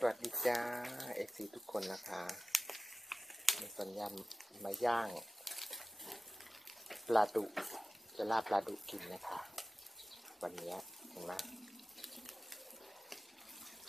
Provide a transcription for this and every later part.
สวัสดีจ้าเอฟซีทุกคนนะคะมีสัญญาณมาย่างปลาดุจะลาบปลาดุกกินนะคะ วันนี้เห็นไหม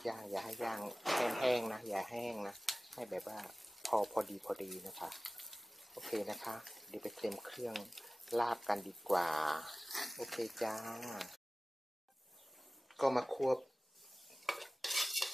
ย่างอย่าให้ย่างแห้งๆนะ อย่าแห้งนะ ให้แบบว่าพอพอดีพอดีนะคะ โอเคนะคะ เดี๋ยวไปเตรียมเครื่องลาบกันดีกว่า โอเคจ้า ก็มาควบ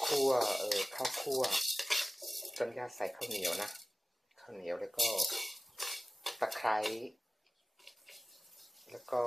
คั่วเออข้าวคั่วจนญาติใส่ข้าวเหนียวนะข้าวเหนียวแล้วก็ตะไคร้แล้วก็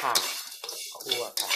ข่าคั่วค่ะ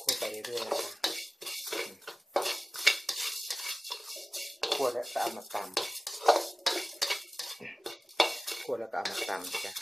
คั่วไปเรื่อยๆนะคะคั่วแล้วก็เอามาตำคั่วแล้วก็เอามาตำจ้ะ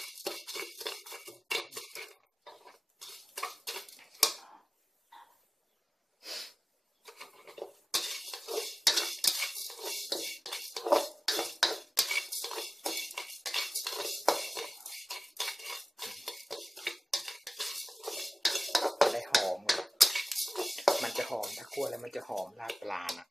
จะหอมถ้าคั่วแล้วมันจะหอมลาดปลานะ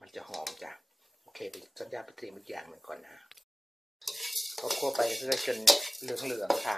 มันจะหอมจ้ะโอเคเดี๋ยวสัญญาไปเตรียมอีกอย่างหนึ่งก่อนนะก็คั่วไปเรื่อยจนเหลืองๆค่ะ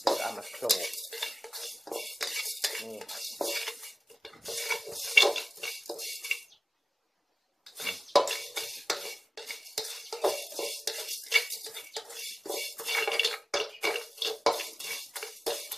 เดี๋ยวเอามาโขลกนี่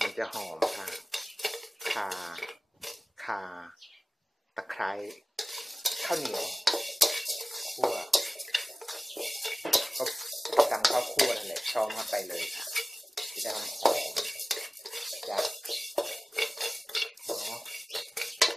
มันจะหอมค่ะข่าข่า ตะไคร้ข้าวเหนียวคั่วก็ตำข้าวคั่วนั่นแหละช้อนมาไปเลยค่ะจะได้หอมจ้ะเนาะ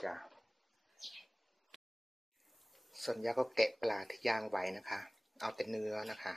จ้ะส่วนยาก็แกะปลาที่ย่างไว้นะคะ เอาแต่เนื้อนะคะ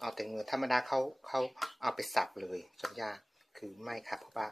เอาแต่เนื้อธรรมดาเขาเขาเอาไปสับเลยส่วนยาคือไม่ค่ะเพราะว่า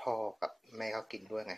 พ่อกับแม่เขากินด้วยไง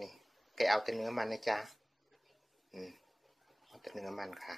นี่ แกเอาแต่เนื้อมันนะจ๊ะอืมเอาแต่เนื้อมันค่ะ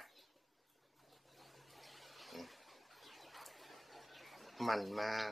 มันมาก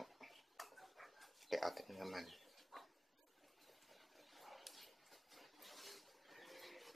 แกเอาแต่เนื้อมัน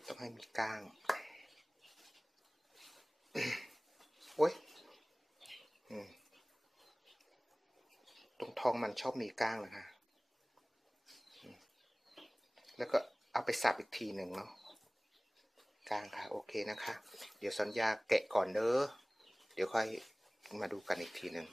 ต้องให้มีก้างโอ้ยอตรงทองมันชอบมีก้างนะคะอืมแล้วก็ เอาไปสับอีกทีหนึ่งเนาะก้างค่ะ โอเคนะคะ เดี๋ยวสัญญาแกะก่อนเด้อเดี๋ยวค่อยมาดูกันอีกทีหนึ่ง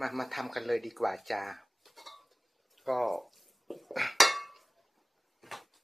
มามาทำกันเลยดีกว่าจ้าก็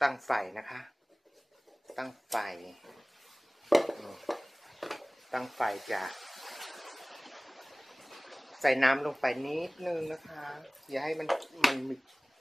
ตั้งไฟนะคะ ตั้งไฟ ตั้งไฟจ้าใส่น้ำลงไปนิดนึงนะคะ อย่าให้มันมันมี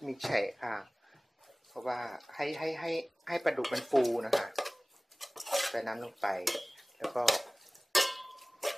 มีแฉะค่ะ เพราะว่าให้ให้ให้ให้ปลาดุกมันฟูนะคะใส่น้ำลงไป แล้วก็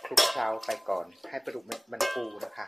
คลุกเคล้าไปก่อน ให้ปลาดุกมันมันฟูนะคะ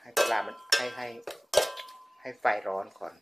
ให้ปลามันให้ให้ให้ไฟร้อนก่อน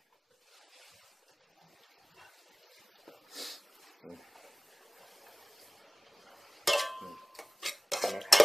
อืมอืมเห็นไหมคะ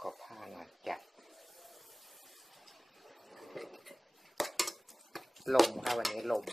ขอผ้าหน่อยจัด ลมค่ะวันนี้ลม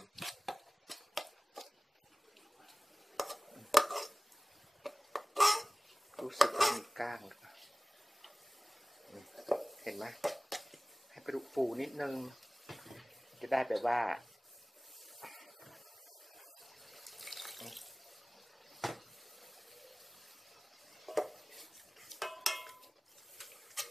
รู้สึกว่ามีก้างหรือเปล่าเห็นไหมให้ไปดุกฟูนิดนึง จะได้แบบว่า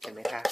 เห็นไหมคะ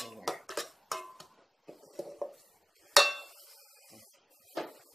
นี่ไง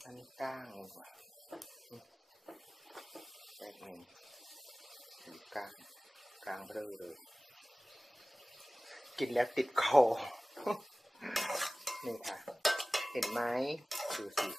อันนี้ ก้างดีกว่าแป๊บหนึ่งดูก้างก้างเบลอเลย กินแล้วติดคอ นี่ค่ะ เห็นไหมดูสิ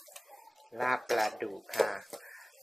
ลาบปลาดุกค่ะ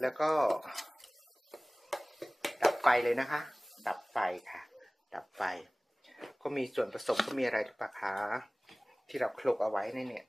แล้วก็ ดับไฟเลยนะคะ ดับไฟค่ะ ดับไฟ ก็มีส่วนผสมก็มีอะไรหรือเปล่าคะที่เราคลุกเอาไว้ในเนี่ย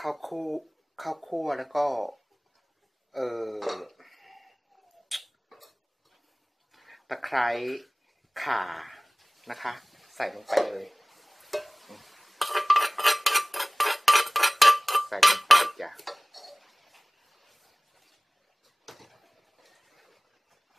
ข้าวคู่ ข้าวคั่วแล้วก็ เออตะไคร้ข่านะคะ ใส่ลงไปเลย ใส่ลงไปจ้ะ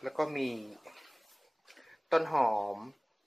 แล้วก็มี ต้นหอม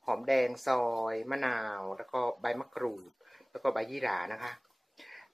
หอมแดงซอย มะนาว แล้วก็ใบมะกรูด แล้วก็ใบยี่หร่านะคะ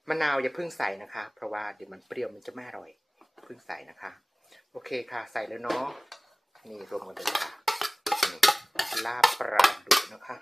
มะนาวอย่าเพิ่งใส่นะคะ เพราะว่าเดี๋ยวมันเปรี้ยวมันจะไม่อร่อยเพิ่งใส่นะคะ โอเคค่ะ ใส่แล้วเนาะนี่รวมกันเลยค่ะลาบปลาดุกนะคะ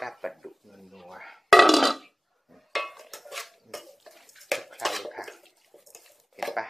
ลาบปลาดุกนัวคลุกเคล้ายค่ะ เห็นปะ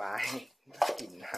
วายน่ากินนะ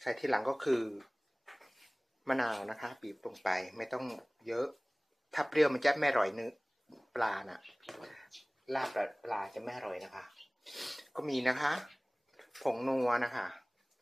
ใส่ที่หลังก็คือมะนาวนะคะบีบลงไปไม่ต้องเยอะ ถ้าเปรี้ยวมันจะไม่อร่อยเนื้อปลาน่ะลาบปลาจะไม่อร่อยนะคะ ก็มีนะคะ ผงนัวนะคะ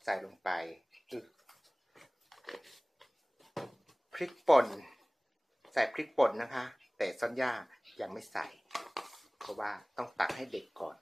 ใส่ลงไปพริกป่น ใส่พริกป่นนะคะ แต่ซอนย่ายังไม่ใส่ เพราะว่าต้องตักให้เด็กก่อน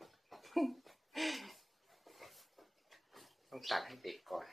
ต้องตักให้เด็กก่อน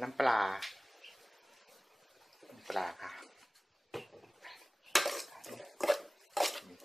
น้ำปลา น้ำปลาค่ะ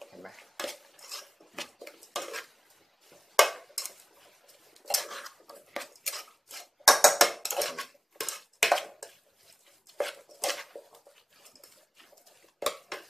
เห็นไหม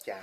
จ้า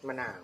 มะนาว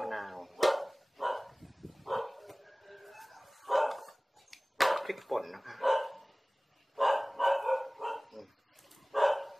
มะนาว พริกป่นนะคะอืม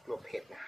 รวมเผ็ดนะ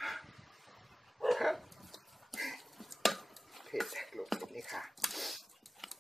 เผ็ดรวมเผ็ดนี่ค่ะ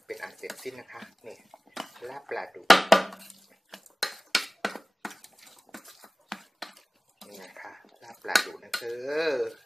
เป็นอันเสร็จสิ้นนะคะ นี่ลาบปลาดุกนี่นะคะลาบ ปลาดุกนะเธอ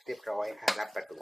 เรียบร้อยค่ะลาบปลาดุ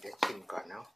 เดี๋ยวชิมก่อนเนาะ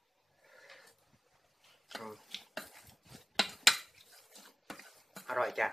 อร่อยจ้ะ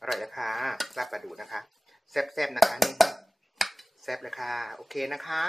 อร่อยนะคะลาบปลาดุนะคะ แซ่บๆนะคะนี่แซ่บเลยค่ะ โอเคนะคะ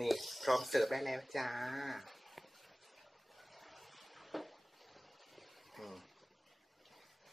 นี่พร้อมเสิร์ฟได้แล้วจ้า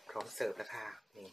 พร้อมเสิร์ฟแล้วค่ะนี่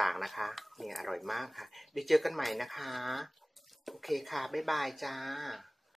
ต่างๆนะคะนี่อร่อยมากค่ะ เดี๋ยวเจอกันใหม่นะคะ โอเคค่ะ บ๊ายบายจ้า